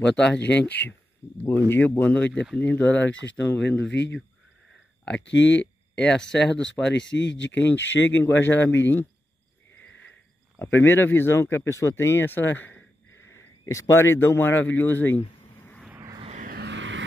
Boa tarde, gente. Bom dia, boa noite, dependendo do horário que vocês estão vendo o vídeo. Aqui é a Serra dos Parecis, de quem chega em Guajaramirim. A primeira visão que a pessoa tem é essa, esse paredão maravilhoso aí.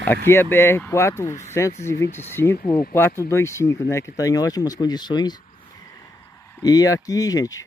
Aqui é a BR 425 ou 425, né? Que está em ótimas condições. E aqui, gente,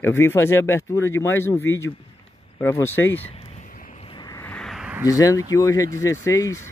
eu vim fazer a abertura de mais um vídeo para vocês dizendo que hoje é 16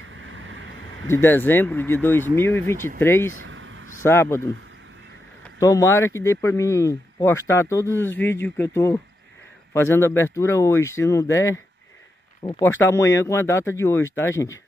de dezembro de 2023, sábado. Tomara que dê para mim postar todos os vídeos que eu tô fazendo abertura hoje. Se não der, vou postar amanhã com a data de hoje, tá, gente?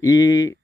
E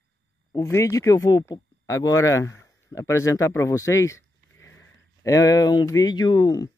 o vídeo que eu vou agora apresentar para vocês é um vídeo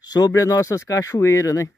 sobre as nossas cachoeiras, né?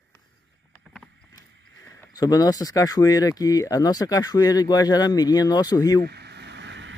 Sobre as nossas cachoeiras aqui, a nossa cachoeira de Guajaramirim, nosso rio,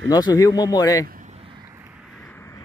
o nosso rio Mamoré,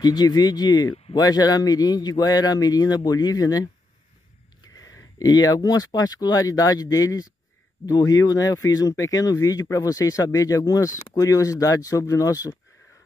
que divide Guajaramirim de Guajaramirim na Bolívia, né? E algumas particularidades deles do rio, né? Eu fiz um pequeno vídeo para vocês saberem de algumas curiosidades sobre o nosso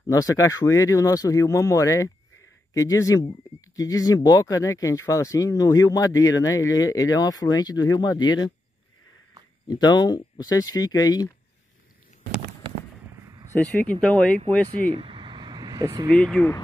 nossa cachoeira e o nosso rio Mamoré, que, desem, que desemboca, né? Que a gente fala assim, no rio Madeira, né? Ele, ele é um afluente do rio Madeira. Então, vocês fiquem aí. Vocês fiquem então aí com esse esse vídeo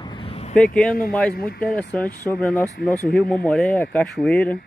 pequeno, mas muito interessante sobre o nosso, nosso rio Momoré, a cachoeira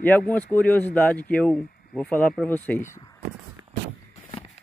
e algumas curiosidades que eu vou falar para vocês.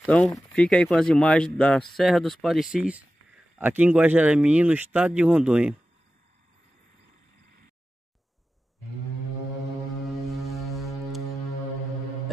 Então, fica aí com as imagens da Serra dos Parecis, aqui em Guajaramirim, no estado de Rondônia.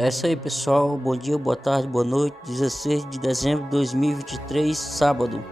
É isso aí, pessoal. Bom dia, boa tarde, boa noite. 16 de dezembro de 2023, sábado,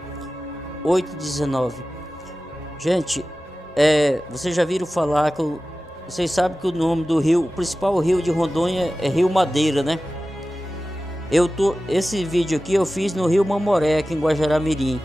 8 19 Gente, é, vocês já viram falar que o, vocês sabem que o nome do rio, o principal rio de Rondônia é Rio Madeira, né? Eu tô esse vídeo aqui eu fiz no Rio Mamoré, aqui em Guajaramirim.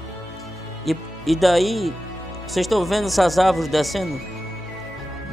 E, e daí, vocês estão vendo essas árvores descendo?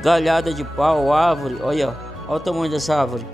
Galhada de pau, árvore, olha, olha o tamanho dessa árvore.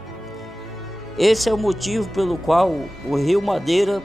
Esse é o motivo pelo qual o Rio Madeira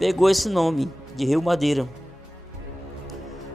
pegou esse nome de Rio Madeira.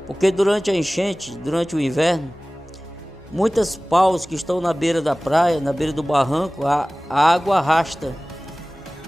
Porque durante a enchente, durante o inverno, muitas paus que estão na beira da praia, na beira do barranco, a, a água arrasta.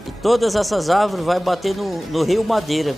E todas essas árvores vai bater no, no Rio Madeira.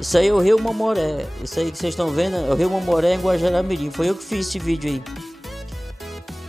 Isso aí é o Rio Mamoré. Isso aí que vocês estão vendo é o Rio Mamoré em Guajaramirim. Foi eu que fiz esse vídeo aí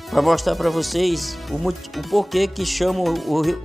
para mostrar para vocês o, o porquê que chamam o rio.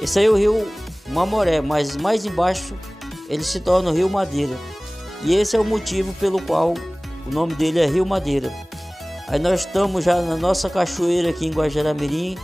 Esse aí é o rio Mamoré, mas mais embaixo ele se torna o Rio Madeira. E esse é o motivo pelo qual o nome dele é Rio Madeira. Aí nós estamos já na nossa cachoeira aqui em Guajaramirim,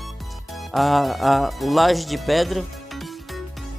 a, a, o Laje de Pedra.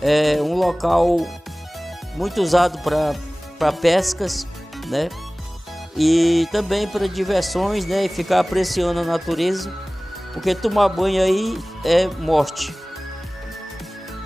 É um local muito usado para pescas, né? E também para diversões, né? E ficar apreciando a natureza, porque tomar banho aí é morte.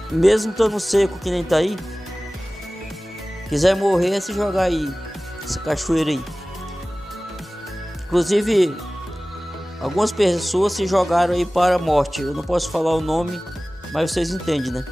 Mesmo estando seco que nem tá aí, quiser morrer é se jogar aí, essa cachoeira aí. Inclusive, algumas pessoas se jogaram aí para a morte. Eu não posso falar o nome, mas vocês entendem, né?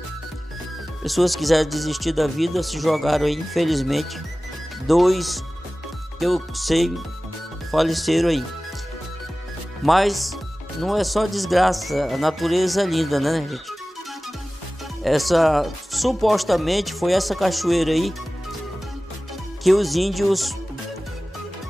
Pessoas que quiserem desistir da vida se jogaram aí, infelizmente. Dois que eu sei faleceram aí. Mas não é só desgraça, a natureza é linda, né, gente? Essa supostamente foi essa cachoeira aí que os índios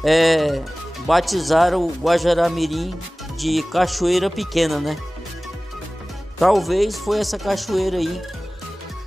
é, batizaram o Guajaramirim de cachoeira pequena, né? Talvez foi essa cachoeira aí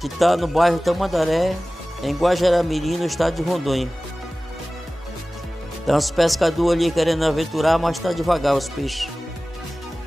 que tá no bairro Tamandaré, em Guajaramirim, no estado de Rondônia. Tem uns pescadores ali querendo aventurar, mas tá devagar os peixes.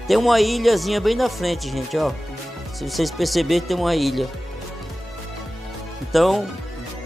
Tem uma ilhazinha bem na frente, gente, ó. Se vocês perceberem, tem uma ilha. Então,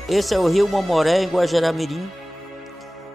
esse é o Rio Mamoré, em Guajaramirim.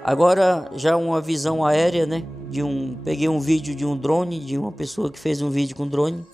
Agora, já uma visão aérea, né? De um, peguei um vídeo de um drone, de uma pessoa que fez um vídeo com drone.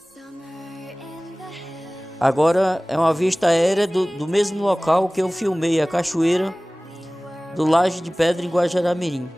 Agora é uma vista aérea do, do mesmo local que eu filmei a cachoeira do Laje de Pedra em Guajaramirim.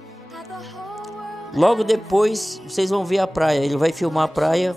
Logo depois vocês vão ver a praia. Ele vai filmar a praia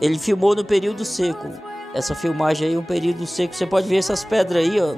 Ele filmou no período seco. Essa filmagem aí é um período seco. Você pode ver essas pedras aí, ó.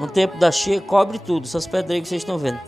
No tempo da cheia, cobre tudo. Essas pedras aí que vocês estão vendo.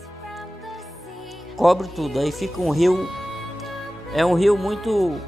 Cobre tudo. Aí fica um rio. É um rio muito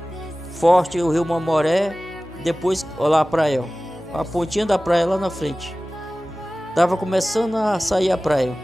forte, o rio Mamoré. Depois, olha lá a praia, ó. A pontinha da praia lá na frente. Tava começando a sair a praia.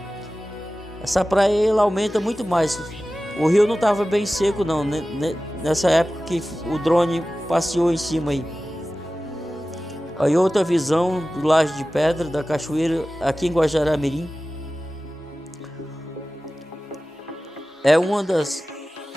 Essa praia ela aumenta muito mais. O rio não estava bem seco não, né, né, nessa época que o drone passeou em cima aí. Aí outra visão do Laje de Pedra, da cachoeira, aqui em Guajará-Mirim. É uma das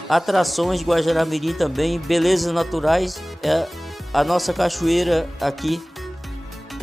atrações de Guajará-Mirim também, belezas naturais, é a nossa cachoeira aqui,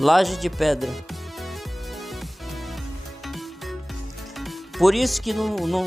Laje de Pedra. Por isso que não, não,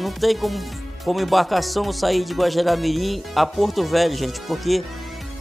não tem como, como embarcação sair de Guajaramirim a Porto Velho, gente, porque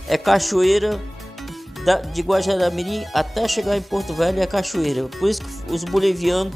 é cachoeira da, de Guajaramirim até chegar em Porto Velho é cachoeira. Por isso que os bolivianos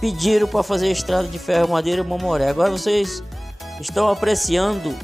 pediram para fazer a estrada de ferro madeira Mamoré. Agora vocês estão apreciando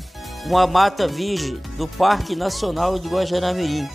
uma mata virgem do Parque Nacional de Guajaramirim.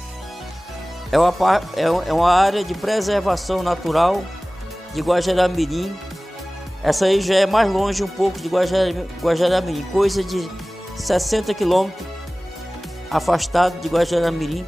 É uma, é, é uma área de preservação natural de Guajaramirim. Essa aí já é mais longe um pouco de Guajaramirim, coisa de 60 quilômetros afastado de Guajaramirim.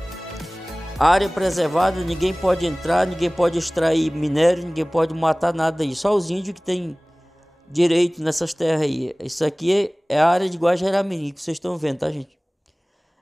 Área preservada, ninguém pode entrar, ninguém pode extrair minério, ninguém pode matar nada aí. Só os índios que têm direito nessas terras aí. Isso aqui é a área de Guajaramirim que vocês estão vendo, tá, gente?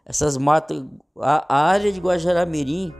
Essas matas, a, a área de Guajaramirim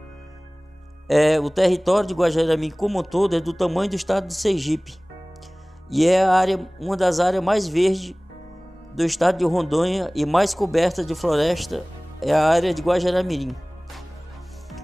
é, o território de Guajaramirim como um todo é do tamanho do estado de Sergipe e é a área, uma das áreas mais verdes do estado de Rondônia e mais coberta de floresta é a área de Guajaramirim.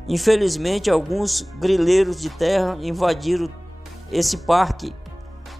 Infelizmente, alguns grileiros de terra invadiram esse parque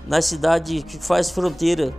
na cidade que faz fronteira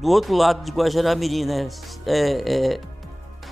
do outro lado de Guajaramirim, né? É, é,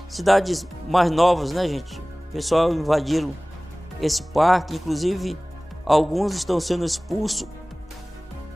cidades mais novas, né, gente? O pessoal invadiram esse parque, inclusive alguns estão sendo expulsos.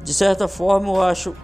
De certa forma, eu acho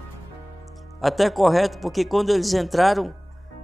até correto, porque quando eles entraram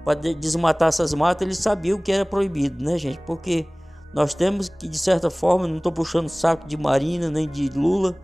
para desmatar essas matas, eles sabiam que era proibido, né, gente? Porque nós temos que, de certa forma, não estou puxando saco de Marina nem de Lula,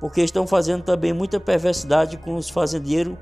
porque estão fazendo também muita perversidade com os fazendeiros,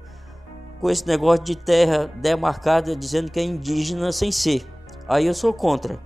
com esse negócio de terra demarcada, dizendo que é indígena sem ser. Aí eu sou contra.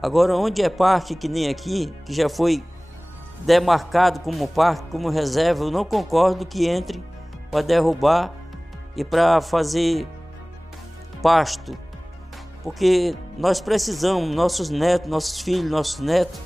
Agora, onde é parque, que nem aqui, que já foi demarcado como parque, como reserva, eu não concordo que entre para derrubar e para fazer pasto. Porque nós precisamos, nossos netos, nossos filhos, nossos netos,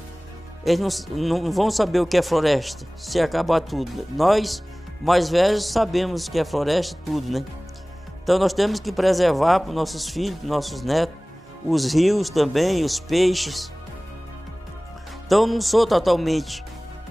eles não, não vão saber o que é floresta se acabar tudo. Nós, mais velhos, sabemos o que é floresta, tudo, né? Então nós temos que preservar para nossos filhos, para nossos netos, os rios também, os peixes. Então não sou totalmente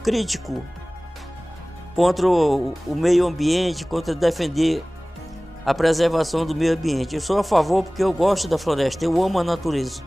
crítico contra o, o meio ambiente, contra defender a preservação do meio ambiente. Eu sou a favor porque eu gosto da floresta, eu amo a natureza.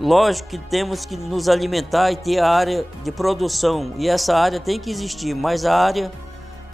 Lógico que temos que nos alimentar e ter a área de produção, e essa área tem que existir, mas a área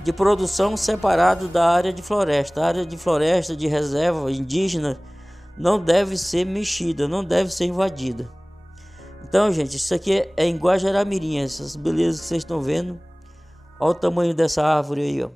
de produção separado da área de floresta. A área de floresta de reserva indígena não deve ser mexida, não deve ser invadida. Então, gente, isso aqui é em Guajaramirim, essas belezas que vocês estão vendo. Olha o tamanho dessa árvore aí, ó.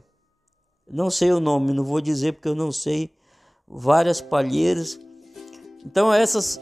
Não sei o nome, não vou dizer porque eu não sei. Várias palheiras. Então, essas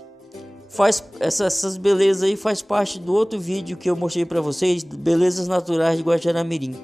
faz essas, belezas aí faz parte do outro vídeo que eu mostrei para vocês, belezas naturais de Guajaramirim.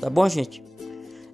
Tá bom, gente?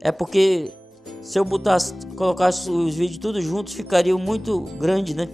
É porque se eu botasse, colocasse os vídeos todos juntos, ficariam muito grande, né?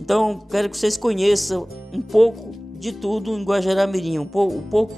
Então, quero que vocês conheçam um pouco de tudo em Guajaramirim, um pouco, um pouco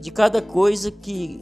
de cada coisa que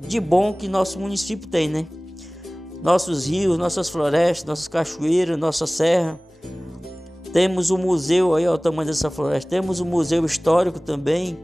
de bom que nosso município tem, né? Nossos rios, nossas florestas, nossas cachoeiras, nossa serra. Temos o museu aí, olha o tamanho dessa floresta. Temos o museu histórico também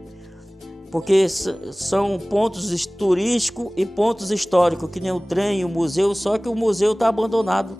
porque são pontos turísticos e pontos históricos, que nem o trem o museu, só que o museu está abandonado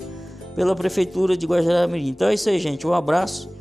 pela Prefeitura de Guajará-Mirim. Então é isso aí, gente. Um abraço.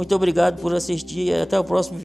Muito obrigado por assistir e até o próximo.